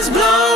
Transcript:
It's blue.